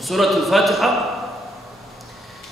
Surah Al-Fatiha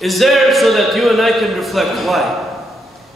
is there so that you and I can reflect. Why?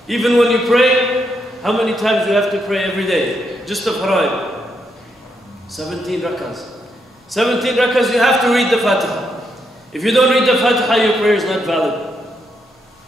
Even when you pray, how many times you have to pray every day? Just the fara'id. 17 rakahs. 17 rakahs, you have to read the Fatiha. If you don't read the Fatiha, your prayer is not valid.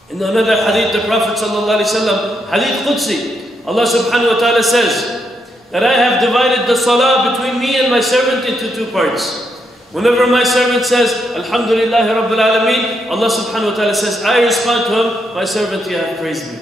In another hadith, the Prophet ﷺ, hadith Qudsi, Allah subhanahu wa ta'ala says that I have divided the salah between me and my servant into two parts. Whenever my servant says, Alhamdulillah Rabbil Alameen, Allah subhanahu wa ta'ala says, I respond to him, my servant, you have praised me.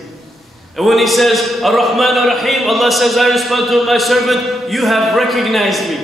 And when he says, Ar-Rahman Ar-Rahim, Allah says, I respond to him, my servant, you have recognized me.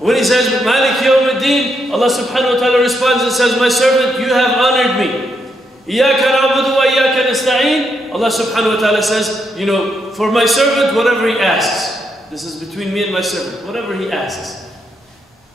When he says, Malik Yawmuddin, Allah subhanahu wa ta'ala responds and says, my servant, you have honored me. Iyaka na'budu wa iyaka nasta'in, Allah subhanahu wa ta'ala says, you know, for my servant, whatever he asks. This is between me and my servant, whatever he asks.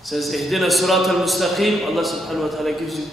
Says, Ihdina sirat al-mustaqim, Allah subhanahu wa ta'ala gives you,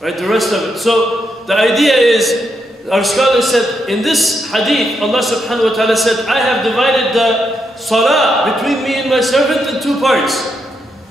right, the rest of it. So, the idea is, our scholar said, in this hadith, Allah subhanahu wa ta'ala said, I have divided the salah between me and my servant in two parts.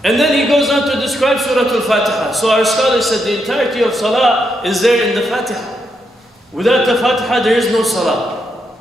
And then he goes on to describe Surah Al-Fatiha. So our scholars said the entirety of Salah is there in the Fatiha. Without the Fatiha, there is no Salah.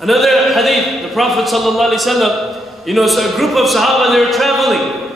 Another hadith, the Prophet ﷺ, you know, so a group of Sahaba, they were traveling.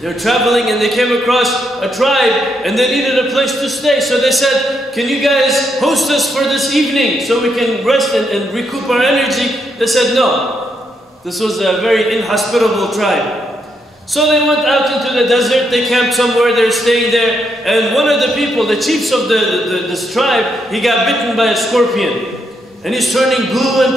They're traveling and they came across a tribe and they needed a place to stay. So they said, Can you guys host us for this evening so we can rest and, and recoup our energy? They said, No. This was a very inhospitable tribe. So they went out into the desert, they camped somewhere, they're staying there, and one of the people, the chiefs of the, the, this tribe, he got bitten by a scorpion. And he's turning blue and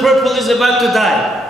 purple, he's about to die.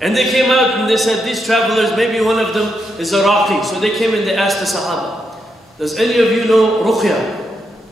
And they came out and they said, these travelers, maybe one of them is a raqi. So they came and they asked the Sahaba, does any of you know ruqya?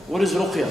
What is ruqya?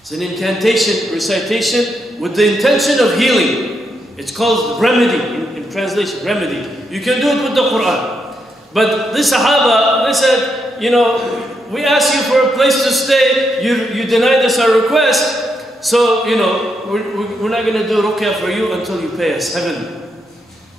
It's an incantation, recitation with the intention of healing. It's called remedy in translation, remedy. You can do it with the Quran. But this Sahaba, they said, you know, we asked you for a place to stay, you, you denied us our request, so, you know, we're, we're not going to do ruqya for you until you pay us heaven.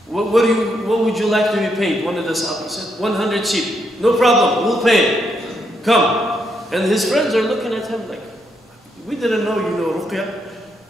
What, what, do you, what would you like to be paid? One of the Sahaba said, 100 sheep. No problem, we'll pay. Come. And his friends are looking at him like, we didn't know you know ruqya.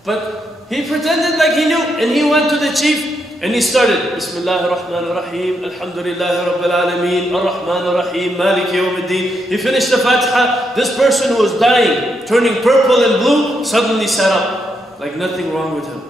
But he pretended like he knew, and he went to the chief and he started, Bismillah ar-Rahman ar-Rahim, Alhamdulillah Rabbil Alameen, Ar-Rahman ar-Rahim, Malik. He finished the Fatiha. This person who was dying, turning purple and blue, suddenly sat up, like nothing wrong with him.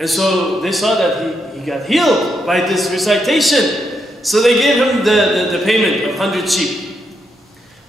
And so they saw that he, he got healed by this recitation. So they gave him the, the, the payment of 100 sheep.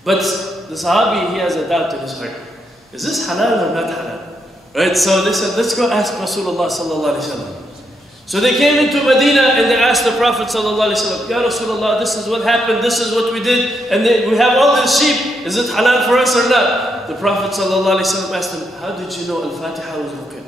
But the Sahabi, he has a doubt in his heart. Is this halal or not halal? Right, so they said, let's go ask Rasulullah sallallahu alayhi wa sallam. So they came into Medina and they asked the Prophet ﷺ, Ya Rasulullah, this is what happened, this is what we did, and they, we have all these sheep, is it halal for us or not? The Prophet ﷺ asked them, how did you know Al-Fatiha was ruqya?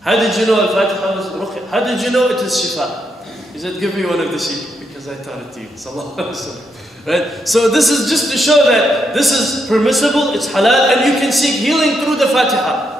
How did you know Al-Fatiha was ruqya? How did you know it is shifa? He said, give me one of the sheep, because I taught it to you. Right? So this is just to show that this is permissible, it's halal, and you can seek healing through the Fatiha.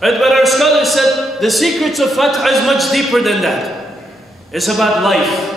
Right? But our scholars said the secrets of Fatiha is much deeper than that. It's about life.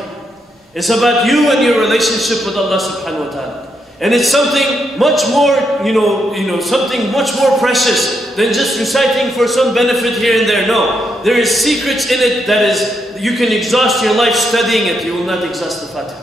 It's about you and your relationship with Allah subhanahu wa ta'ala. And it's something much more, you know, you know, something much more precious than just reciting for some benefit here and there. No. There is secrets in it that is you can exhaust your life studying it, you will not exhaust the Fatiha.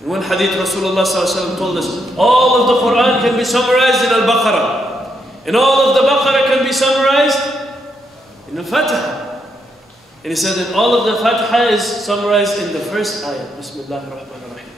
In one hadith Rasulullah told us, all of the Quran can be summarized in Al-Baqarah. And all of the Baqarah can be summarized in the Fatiha. And he said that all of the Fatiha is summarized in the first ayah. Bismillah ar-Rahman ar-Rahim.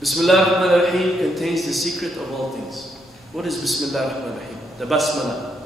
Bismillah ar-Rahman ar-Rahim contains the secret of all things. What is Bismillah ar-Rahman ar-Rahim? The Basmala.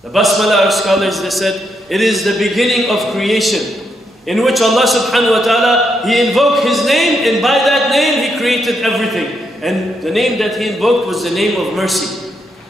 The Basmala, our scholars, they said, it is the beginning of creation in which Allah subhanahu wa ta'ala, He invoked His name and by that name He created everything. And the name that He invoked was the name of mercy.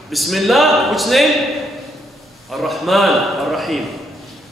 Bismillah, which name? Ar-Rahman, Ar-Rahim.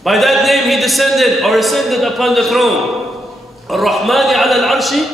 By that name he descended or ascended upon the throne. Ar-Rahman ala al-arshi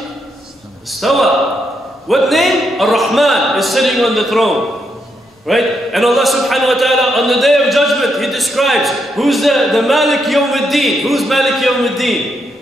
istawa. What name? Ar-Rahman is sitting on the throne. Right? And Allah subhanahu wa ta'ala on the day of judgment, He describes who's the, the Malik Yawmuddin. Who's Malik Yawmuddin?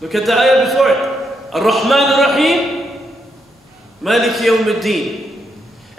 Look at the ayah before it. Ar-Rahman Ar-Rahim, Malik Yawm Ad-Din.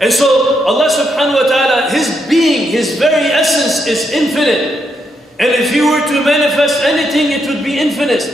And so Allah subhanahu wa ta'ala, His being, His very essence is infinite. And if He were to manifest anything, it would be infinite.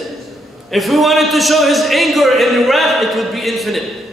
If we wanted to show His anger and wrath, it would be infinite.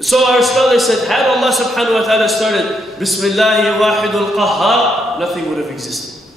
So our scholars said, had Allah subhanahu wa ta'ala started, Bismillahi wahidul qahhar, nothing would have existed.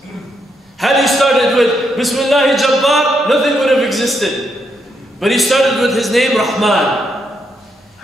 Had He started with Bismillahi jabbar, nothing would have existed. But He started with His name Rahman.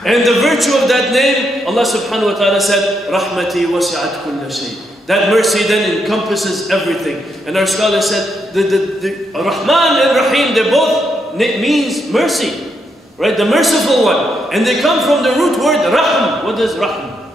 And the virtue of that name, Allah subhanahu wa ta'ala said, Rahmati wasi'at kulla shay. That mercy then encompasses everything. And our scholar said, the, the, the Rahman and Rahim, they both means mercy. Right? The merciful one. And they come from the root word Rahm. What is Rahm?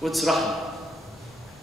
What's Rahm?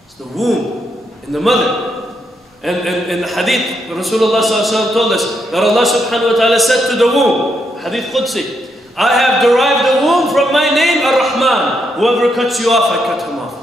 It's the womb in the mother. And, in the hadith, Rasulullah told us that Allah subhanahu wa ta'ala said to the womb, Hadith Qudsi, I have derived the womb from my name, Ar-Rahman. Whoever cuts you off, I cut him off.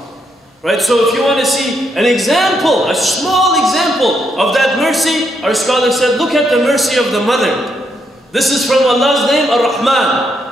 Right? So if you want to see an example, a small example of that mercy, our scholar said, look at the mercy of the mother. This is from Allah's name, Ar-Rahman.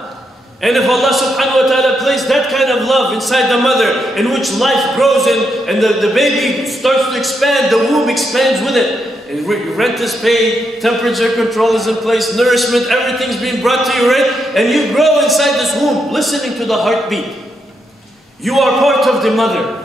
And if Allah subhanahu wa ta'ala placed that kind of love inside the mother, in which life grows and, and the, the baby starts to expand, the womb expands with it rent is paid, temperature control is in place, nourishment, everything's being brought to you, right? And you grow inside this womb, listening to the heartbeat. You are part of the mother.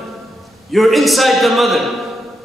You're inside the mother.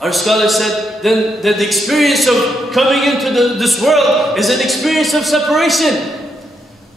Our scholar said then that the experience of coming into the, this world is an experience of separation.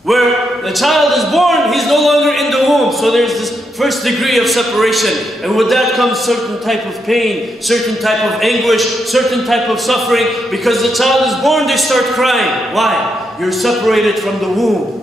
Where the child is born, he's no longer in the womb. So there's this first degree of separation. And with that comes certain type of pain, certain type of anguish, certain type of suffering. Because the child is born, they start crying. Why? You're separated from the womb.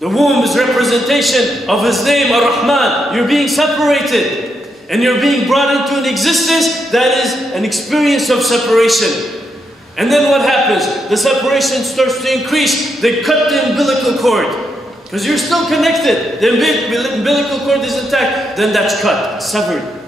The womb is representation of his name, Ar-Rahman. You're being separated. And you're being brought into an existence that is an experience of separation. And then what happens? The separation starts to increase. They cut the umbilical cord. Because you're still connected. The umbilical cord is intact. Then that's cut, severed.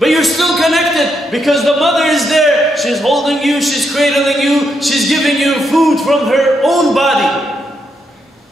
But you're still connected because the mother is there. She's holding you, she's cradling you, she's giving you food from her own body.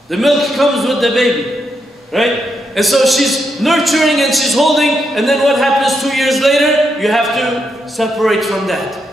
The milk comes with the baby, right? And so she's nurturing and she's holding, and then what happens two years later? You have to separate from that.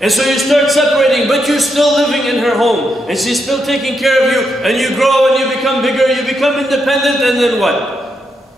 And so you start separating, but you're still living in her home. And she's still taking care of you. And you grow and you become bigger, you become independent, and then what?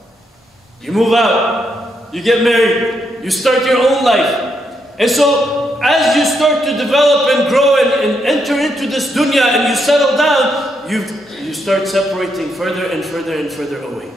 You move out. You get married. You start your own life. And so as you start to develop and grow and, and enter into this dunya and you settle down, you you start separating further and further and further away.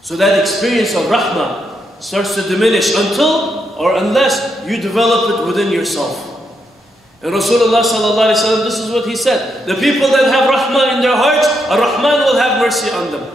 So that experience of rahmah starts to diminish until or unless you develop it within yourself. And Rasulullah this is what he said. The people that have rahmah in their hearts, ar-Rahman will have mercy on them.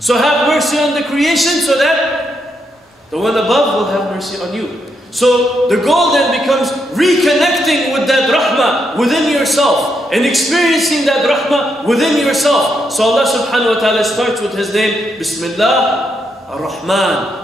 So have mercy on the creation so that the one above will have mercy on you. So the goal then becomes reconnecting with that rahmah within yourself and experiencing that rahmah within yourself. So Allah subhanahu wa ta'ala starts with His name, Bismillah ar-Rahman.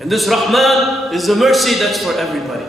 And this Rahman is the mercy that's for everybody.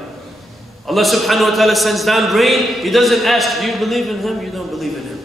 Allah subhanahu wa ta'ala sends down rain. He doesn't ask, do you believe in Him? You don't believe in Him.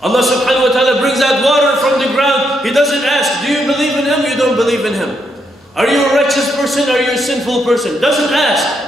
Allah subhanahu wa ta'ala brings out water from the ground. He doesn't ask, do you believe in Him? You don't believe in Him. Are you a righteous person? Are you a sinful person? Doesn't ask.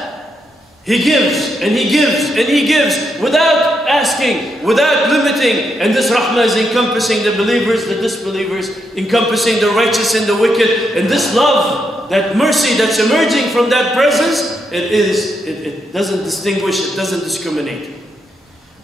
He gives and He gives and He gives without asking, without limiting. And this rahmah is encompassing the believers, the disbelievers, encompassing the righteous and the wicked. And this love, that mercy that's emerging from that presence, it is, it, it doesn't distinguish, it doesn't discriminate.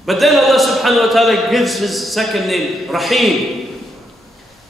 But then Allah subhanahu wa ta'ala gives His second name, Rahim.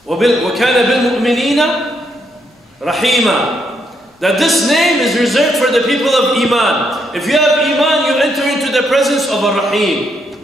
وَكَانَ بِالْمُؤْمِنِينَ رَحِيمًا that this name is reserved for the people of Iman. If you have Iman, you enter into the presence of a Rahim.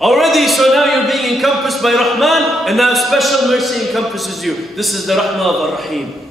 Already, so now you're being encompassed by Rahman, and now special mercy encompasses you. This is the Rahmah of Ar-Rahim.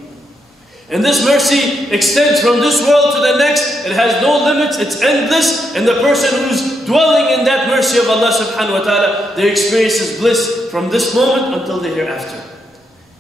And this mercy extends from this world to the next. It has no limits, it's endless. And the person who's dwelling in that mercy of Allah subhanahu wa ta'ala, their experience is bliss from this moment until the hereafter.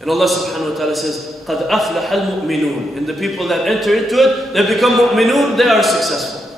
And Allah subhanahu wa ta'ala says, قَدْ أَفْلَحَ الْمُؤْمِنُونَ And the people that enter into it, they become mu'minun, they are successful.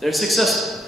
They're successful.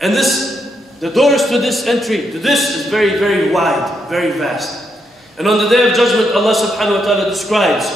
And this The doors to this entry, to this is very, very wide, very vast. And on the day of judgment, Allah subhanahu wa ta'ala describes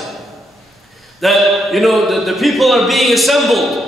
that, you know, the, the people are being assembled.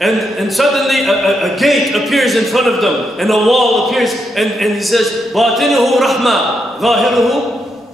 And, and suddenly a, a, a, gate appears in front of them and a wall appears and, and he says, "Batinuhu rahma, ظَاهِرُهُ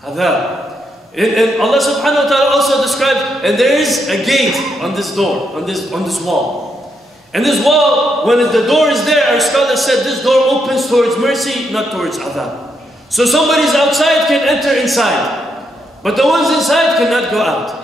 عَذَابًا and, and Allah subhanahu wa ta'ala also describes, and there is a gate on this door, on this, on this wall. And this wall, when the door is there, our scholar said this door opens towards mercy, not towards adhab. So somebody's outside can enter inside, but the ones inside cannot go out.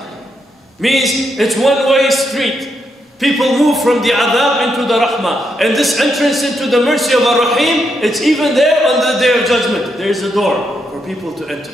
Means it's one-way street. People move from the adhab into the rahmah. And this entrance into the mercy of ar-Rahim, it's even there on the day of judgment. There is a door for people to enter.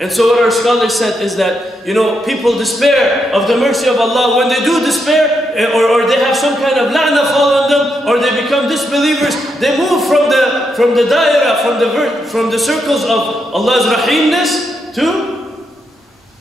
And so what our scholars said is that, you know, people despair of the mercy of Allah. When they do despair, eh, or, or they have some kind of la'na fall on them, or they become disbelievers, they move from the, from the daira, from the, from the circles of Allah's rahimness to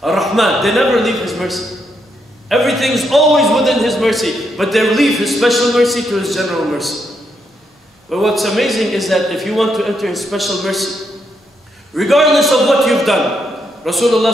ar-Rahman. They never leave His mercy. Everything is always within His mercy, but they leave His special mercy to His general mercy. But what's amazing is that if you want to enter His special mercy, regardless of what you've done, Rasulullah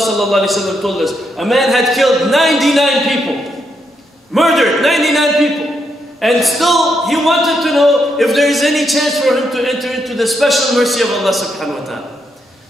told us, a man had killed 99 people, murdered 99 people, and still he wanted to know if there is any chance for him to enter into the special mercy of Allah subhanahu wa ta'ala.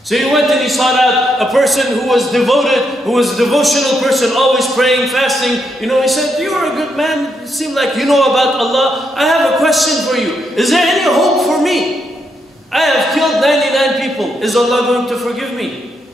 So he went and he sought out a person who was devoted, who was a devotional person, always praying, fasting. You know, he said, You are a good man. You seem like you know about Allah. I have a question for you. Is there any hope for me? I have killed 99 people. Is Allah going to forgive me?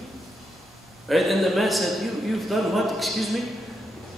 Right? And the man said, you, You've done what? Excuse me?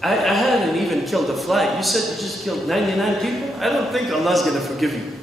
I, I hadn't even killed a fly. You said you just killed 99 people? I don't think Allah's going to forgive you.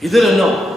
He didn't know.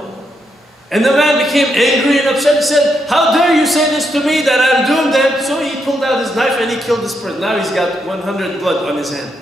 And the man became angry and upset and said, How dare you say this to me that I'm doomed? And so he pulled out his knife and he killed this person. Now he's got 100 blood on his hand.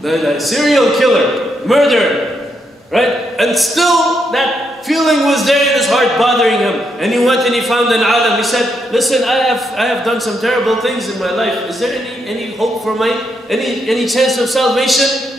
The, serial killer, murderer, right? And still that feeling was there in his heart bothering him. And he went and he found an alim. He said, listen, I have, I have done some terrible things in my life. Is there any, any hope for my, any, any chance of salvation?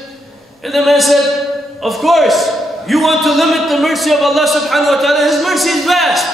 And the man said, of course. You want to limit the mercy of Allah subhanahu wa ta'ala. His mercy is vast.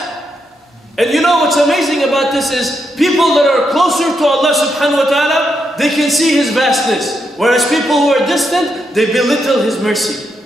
And you know what's amazing about this is people that are closer to Allah subhanahu wa ta'ala, they can see His vastness. Whereas people who are distant, they belittle His mercy.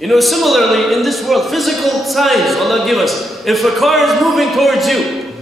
You know, similarly, in this world, physical signs Allah give us. If a car is moving towards you,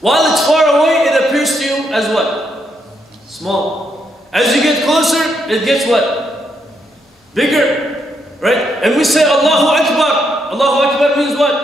while it's far away, it appears to you as what? Small. As you get closer, it gets what? Bigger. Right? And we say Allahu Akbar. Allahu Akbar means what?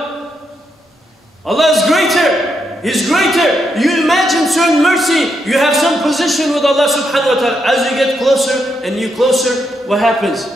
Allah is greater. He's greater. You imagine certain mercy. You have some position with Allah subhanahu wa ta'ala. As you get closer and you closer, what happens?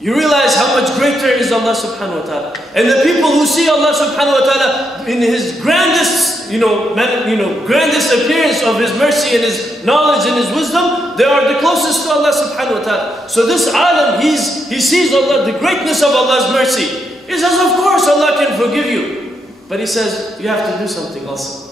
You realize how much greater is Allah subhanahu wa ta'ala. And the people who see Allah subhanahu wa ta'ala in His grandest, you know, you know, grandest appearance of His mercy and His knowledge and His wisdom, they are the closest to Allah subhanahu wa ta'ala. So this alim, he's, he sees Allah, the greatness of Allah's mercy. He says, of course Allah can forgive you. But he says, you have to do something also.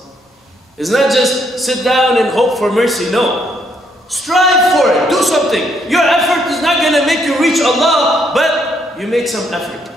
It's not just sit down and hope for mercy, no. Strive for it. Do something. Your effort is not going to make you reach Allah, but you make some effort.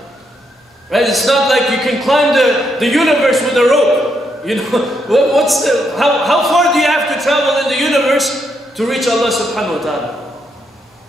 Right? It's not like you can climb the, the universe with a rope. You know, what's the, how, how far do you have to travel in the universe to reach Allah subhanahu wa ta'ala?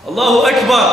Allahu Akbar.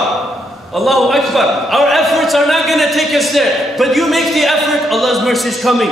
Allahu Akbar. Our efforts are not going to take us there. But you make the effort, Allah's mercy is coming.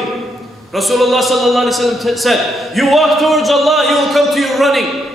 Rasulullah said, You walk towards Allah, He will come to you running.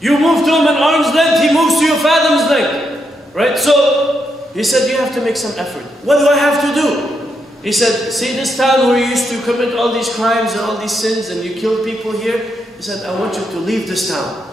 You move to him an arm's length, he moves to you fathom's length. Right? So he said, You have to make some effort. What do I have to do? He said, See this town where you used to commit all these crimes and all these sins and you killed people here? He said, I want you to leave this town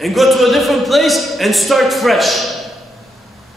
and go to a different place and start fresh.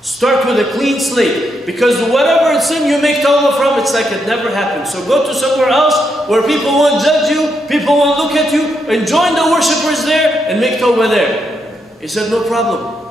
Start with a clean slate. Because whatever sin you make tawbah from, it's like it never happened. So go to somewhere else where people won't judge you, people won't look at you, and join the worshippers there and make tawbah there. He said, no problem.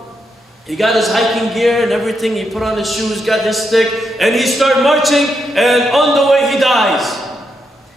He got his hiking gear and everything, he put on his shoes, got his stick, and he started marching, and on the way he dies.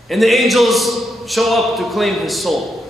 And the angels show up to claim his soul.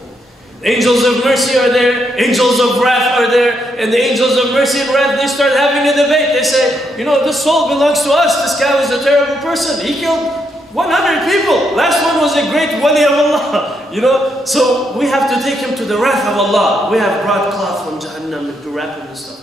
Angels of mercy are there, angels of wrath are there, and the angels of mercy and wrath, they start having a debate. They say, you know, this soul belongs to us. This guy was a terrible person. He killed 100 people. Last one was a great wali of Allah. You know, so we have to take him to the wrath of Allah. We have brought cloth from Jahannam to wrap him and stuff.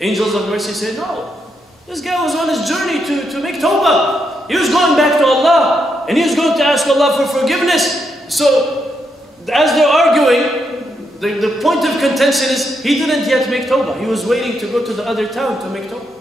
Angels of mercy say, no. This guy was on his journey to, to make tawbah. He was going back to Allah. And he was going to ask Allah for forgiveness. So as they're arguing, the, the point of contention is he didn't yet make tawbah. He was waiting to go to the other town to make tawbah.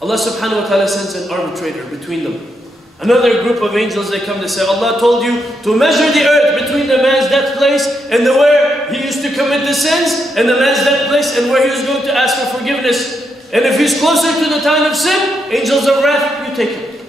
Allah subhanahu wa ta'ala sends an arbitrator between them. Another group of angels, they come to say, Allah told you to measure the earth between the man's death place and the where he used to commit the sins, and the man's death place and where he was going to ask for forgiveness. And if he's closer to the time of sin, angels of wrath, you take him.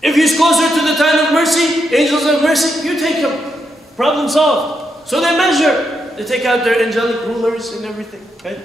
If he's closer to the time of mercy, angels of mercy, you take him. Problem solved. So they measure. They take out their angelic rulers and everything. Right?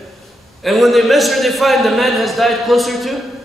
And when they measure, they find the man has died closer to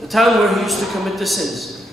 the town where he used to commit the sins.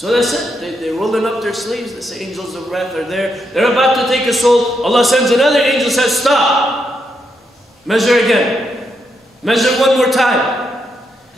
So that's it. They, they're rolling up their sleeves. Say angels of wrath are there. They're about to take a soul. Allah sends another angel, says, Stop. Measure again. Measure one more time.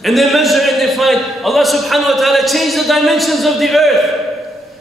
And they measure and they find Allah subhanahu wa ta'ala changed the dimensions of the earth.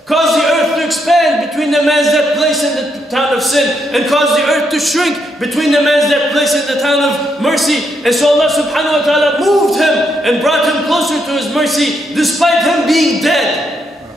Cause the earth to expand between the man's death place and the town of sin. And cause the earth to shrink between the man's death place and the town of mercy. And so Allah subhanahu wa ta'ala moved him and brought him closer to his mercy despite him being dead.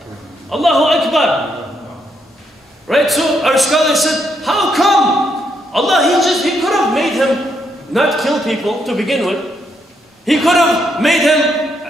Allahu Akbar. Right? So our scholar said, how come? Allah, he just, he could have made him not kill people to begin with. He could have made him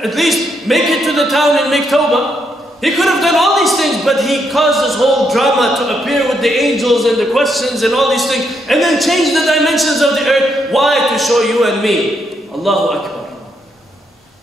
at least make it to the town and make tawbah. He could have done all these things, but he caused this whole drama to appear with the angels and the questions and all these things, and then change the dimensions of the earth. Why? To show you and me. Allahu Akbar.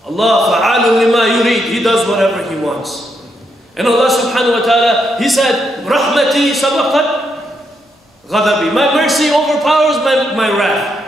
Allah fa'alun lima yurid. He does whatever He wants. And Allah subhanahu wa ta'ala, He said, Rahmati sabaqat ghadabi. My mercy overpowers my, my wrath.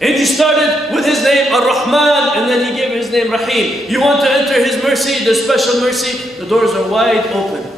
And he started with his name Ar-Rahman and then he gave his name Rahim. You want to enter his mercy, the special mercy, the doors are wide open.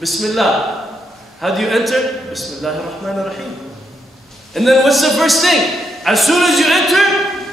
Bismillah. How do you enter? Bismillah ar-Rahman ar-Rahim. And then what's the first thing? As soon as you enter,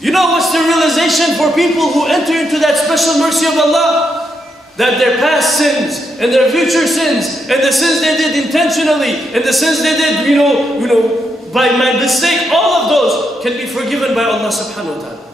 you know what's the realization for people who enter into that special mercy of Allah? That their past sins and their future sins and the sins they did intentionally and the sins they did, you know, you know, by my mistake, all of those can be forgiven by Allah subhanahu wa ta'ala.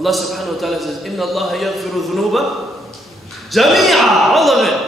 Allah subhanahu wa ta'ala says, Inna Allah yaghfiru dhunuba jami'a, all of it.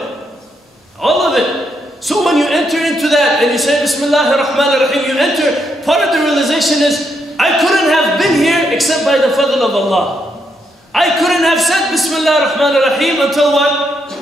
All of it. So when you enter into that and you say Bismillah ar-Rahman ar-Rahim, you enter, part of the realization is, I couldn't have been here except by the fadl of Allah. I couldn't have said Bismillah ar-Rahman ar-Rahim until what?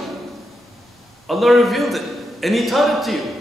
Allah revealed it and He taught it to you.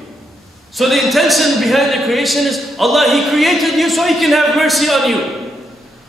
So the intention behind the creation is Allah, He created you so He can have mercy on you.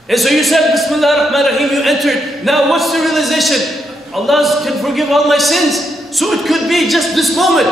And so you said Bismillah ar-Rahman ar-Rahim, you entered. Now what's the realization? Allah can forgive all my sins. So it could be just this moment.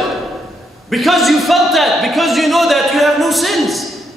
Because you felt that, because you know that you have no sins.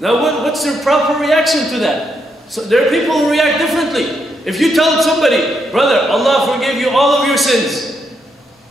Now what, what's the proper reaction to that? So there are people who react differently. If you tell somebody, brother, Allah forgive you all of your sins,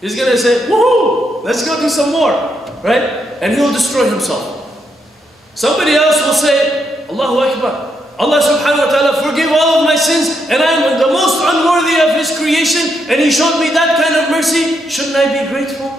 he's to say, woohoo, let's go do some more right? And he will destroy himself. Somebody else will say, Allahu Akbar. Allah subhanahu wa ta'ala forgive all of my sins and I am the most unworthy of His creation and He showed me that kind of mercy. Shouldn't I be grateful?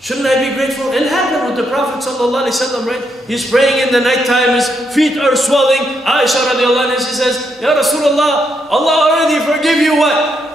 Shouldn't I be grateful? And it happened with the Prophet sallallahu alaihi wasallam, right? He's praying in the night time, his feet are swelling. Aisha radiallahu anha, she says, Ya Rasulullah, Allah already forgive you what?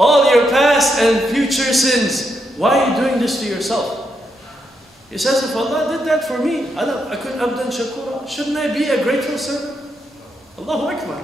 All your past and future sins. Why are you doing this to yourself? He says, if Allah did that for me, I couldn't have done shakura. Shouldn't I be a grateful servant? Allahu Akbar.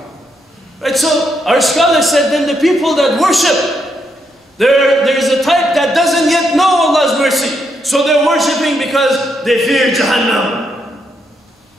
Right, so our scholar said then the people that worship, there, there's a type that doesn't yet know Allah's mercy. So they're worshipping because they fear Jahannam.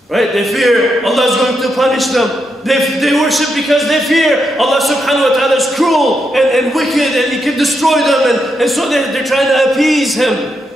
Right? They fear Allah is going to punish them. They, they worship because they fear Allah subhanahu wa ta'ala is cruel and, and wicked and He can destroy them and, and so they're, they're trying to appease Him.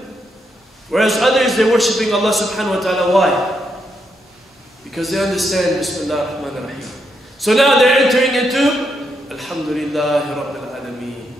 Whereas others, they're worshipping Allah subhanahu wa ta'ala. Why? Because they understand Bismillah ar-Rahman ar-Rahim. So now they're entering into Alhamdulillah Rabbil Alameen.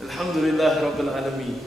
Alhamdulillah Rabbil Alameen.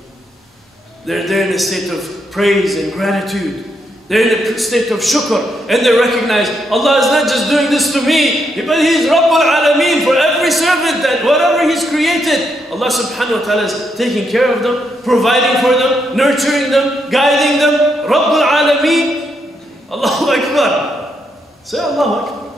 They're, they're in a state of praise and gratitude. They're in a state of shukr and they recognize Allah is not just doing this to me, but He's Rabbul Alameen for every servant that whatever He's created, Allah subhanahu wa ta'ala is taking care of them, providing for them, nurturing them, guiding them. Rabbul Alameen. Allahu Akbar. Say Allahu Akbar.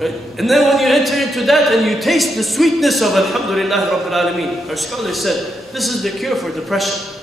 Right? And then when you enter into that and you taste the sweetness of Alhamdulillah Rabbil Alameen, our scholars said this is the cure for depression.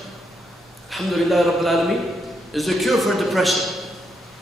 Alhamdulillah Rabbil Alameen is the cure for depression.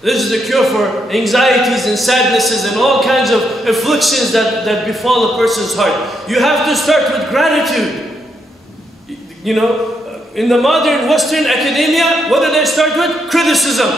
This is the cure for anxieties and sadnesses and all kinds of afflictions that, that befall a person's heart. You have to start with gratitude. You know, in the modern Western academia, what do they start with? Criticism.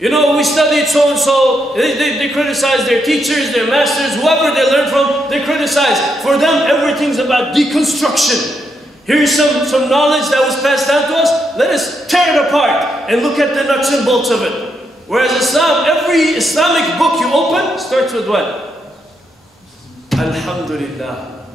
You know, we studied so and so, they, they, they criticize their teachers, their masters, whoever they learn from, they criticize. For them, everything's about deconstruction. Here's some, some knowledge that was passed down to us. Let us tear it apart and look at the nuts and bolts of it. Whereas Islam, every Islamic book you open starts with what? Alhamdulillah.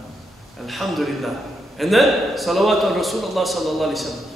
Alhamdulillah. And then, salawat al Rasulullah sallallahu alayhi wa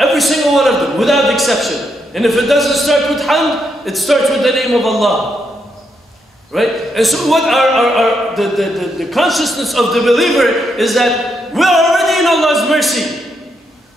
Every single one of them, without exception. And if it doesn't start with hamd, it starts with the name of Allah. Right? And so what our, our, our the, the, the, the consciousness of the believer is that we're in Allah's mercy.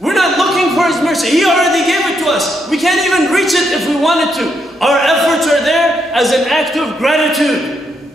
We're not looking for His mercy. He already gave it to us. We can't even reach it if we wanted to. Our efforts are there as an act of gratitude.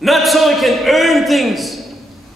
Not so we can earn things.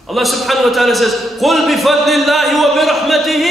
Allah subhanahu wa ta'ala says, قُلْ بِفَضْلِ اللَّهِ وَبِرَحْمَتِهِ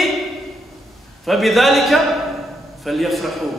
فَبِذَلِكَ فَلْيَفْرَحُوا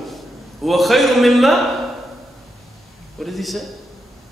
هُوَ خَيْرٌ مِمَّا What did he say?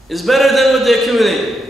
It's better than what they accumulate.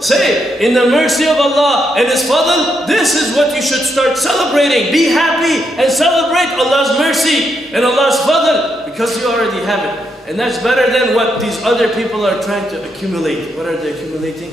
Say, in the mercy of Allah and His fadl, this is what you should start celebrating. Be happy and celebrate Allah's mercy and Allah's fadl because you already have it. And that's better than what these other people are trying to accumulate. What are they accumulating?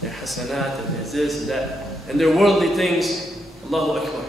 Their hasanat and their this and that. And their worldly things. Allahu Akbar.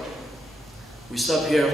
We stop here.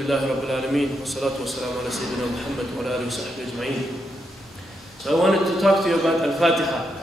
Rabbil Alameen, wa salatu wa salam ala Sayyidina Muhammad wa ala alihi wa sahbihi ajma'in. So I wanted to talk to you about Al-Fatiha.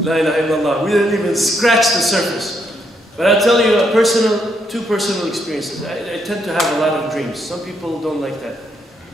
La ilaha illallah. We didn't even scratch the surface. But I'll tell you a personal, two personal experiences. I, I tend to have a lot of dreams. Some people don't like that.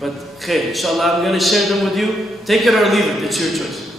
But khair, inshallah, I'm going to share them with you. Take it or leave it, it's your choice.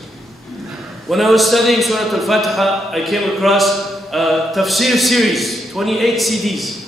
When I was studying Surah Al-Fatiha, I came across a tafsir series, 28 CDs.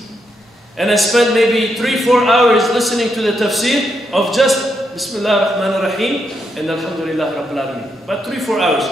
And I spent maybe three, four hours listening to the tafsir of just Bismillah ar-Rahman ar-Rahim and Alhamdulillah Rabbil Alameen. About three, four hours.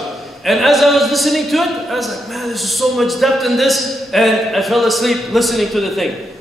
And as I was listening to it, I was like, man, there's so much depth in this. And I fell asleep listening to the thing.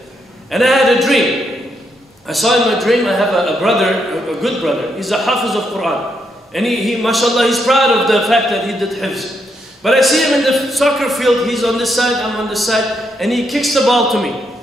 And I had a dream. I saw in my dream, I have a, a brother, a, a, good brother. He's a hafiz of Quran. And he, he, mashallah, he's proud of the fact that he did hifz. But I see him in the soccer field. He's on this side, I'm on this side. And he kicks the ball to me.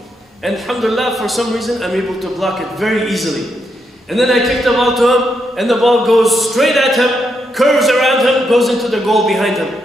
And alhamdulillah, for some reason, I'm able to block it very easily. And then I kick the ball to him, and the ball goes straight at him curves around him, goes into the goal behind him.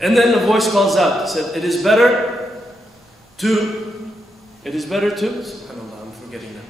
And then the voice calls out, said, It is better to, it is better to, subhanAllah, I'm forgetting now.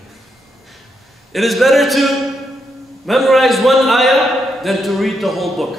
It is better to memorize one ayah than to read the whole book.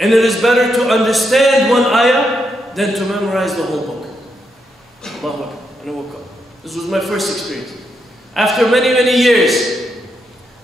And it is better to understand one ayah than to memorize the whole book. Allahu Akbar. And I woke up. This was my first experience. After many, many years,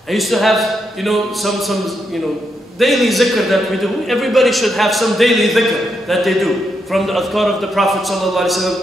I used to have, you know, some, some, you know, daily zikr that we do. Everybody should have some daily zikr that they do from the adhkar of the Prophet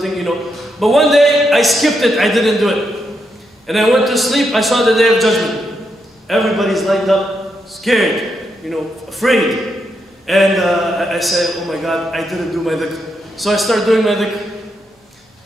thing, you know. But one day I skipped it, I didn't do it. And I went to sleep, I saw the day of judgment. Everybody's lined up, scared, you know, afraid. And uh, I said, oh my God, I didn't do my dhikr. So I started doing my dhikr.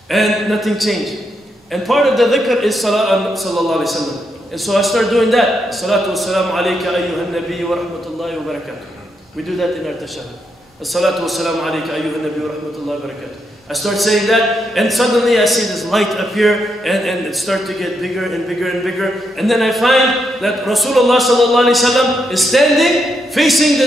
And nothing changed. And part of the dhikr is salah on sallallahu alayhi. And so I start doing that. Salatu wassalamu alayka ayyuhan nabi wa rahmatullahi wa barakatuh. We do that in our tashahhud. Salatu wassalamu alayka ayyuhan nabi wa rahmatullahi wa barakatuh. I start saying that, and suddenly I see this light appear, and, and it start to get bigger and bigger and bigger. And then I find that Rasulullah sallallahu alayhi wasallam is standing, facing the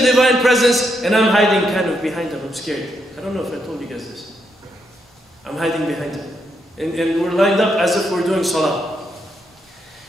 divine presence, and I'm hiding kind of behind him. I'm scared. I don't know if I told you guys this. I'm hiding behind him. And, and we're lined up as if we're doing salah.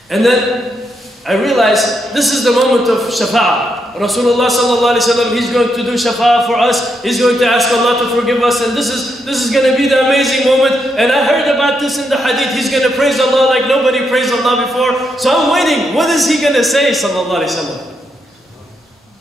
And then I realized this is the moment of shafa'ah. Rasulullah sallallahu alaihi wasallam, he's going to do shafa'ah for us. He's going to ask Allah to forgive us, and this is this is going to be the amazing moment. And I heard about this in the hadith. He's going to praise Allah like nobody praised Allah before. So I'm waiting. What is he going to say, sallallahu alaihi wasallam?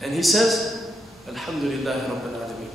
And he says, Alhamdulillah Rabbil Alameen.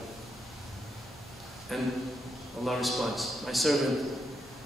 And Allah responds, My servant,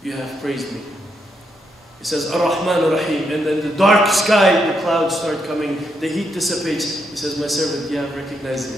you have praised me. He says, Ar-Rahman Ar-Rahim. And then the dark sky, the clouds start coming, the heat dissipates. He says, My servant, you have recognized me.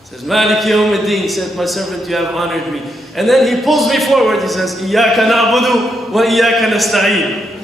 He says, Malik Yawmuddin. Said, My servant, you have honored me. And then he pulls me forward. He says, Iyaka na'budu wa iyaka nasta'een.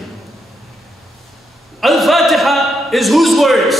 Al-Fatiha is whose words?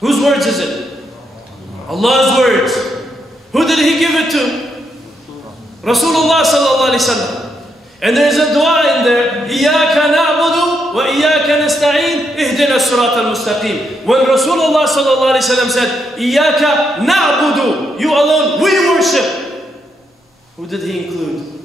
Whose words is it? Allah's words. Who did he give it to? Rasulullah sallallahu alayhi wasallam. And there's a dua in there, إِيَّاكَ نَعْبُدُ وَإِيَّاكَ نَسْتَعِينُ اِهْدِنَا الصِّرَاطَ الْمُسْتَقِيمَ When Rasulullah sallallahu alayhi wasallam said, إِيَّاكَ نَعْبُدُ You alone, we worship. Who did he include?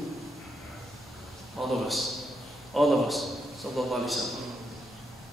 All of us. All of us. Sallallahu alayhi wasallam.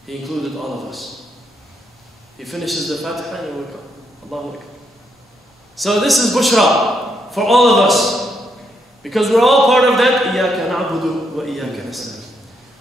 He included all of us. He finishes the Fatiha and we come. Allahu Akbar. So this is bushra for all of us. Because we're all part of that,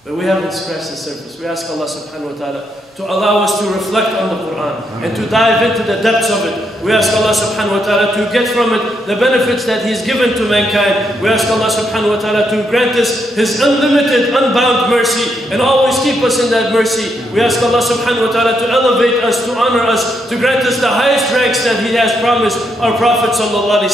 But we haven't scratched the surface. We ask Allah subhanahu wa ta'ala to allow us to reflect on the Quran and to dive into the depths of it. We ask Allah subhanahu wa ta'ala to get from it the benefits that He's given to mankind. We ask Allah subhanahu wa ta'ala to grant us His unlimited, unbound mercy and always keep us in that mercy. We ask Allah subhanahu wa ta'ala to elevate us, to honor us, to grant us the highest ranks that He has promised our Prophet sallallahu alaihi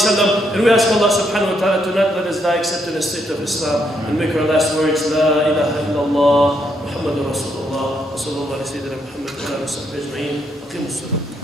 wasallam. And we ask Allah subhanahu wa ta'ala to not let us die except in a state of Islam and make our last words, La ilaha illallah, Muhammad Rasulullah, وصلى الله على سيدنا محمد وعلى آله وصحبه أجمعين. أقيموا الصلاة.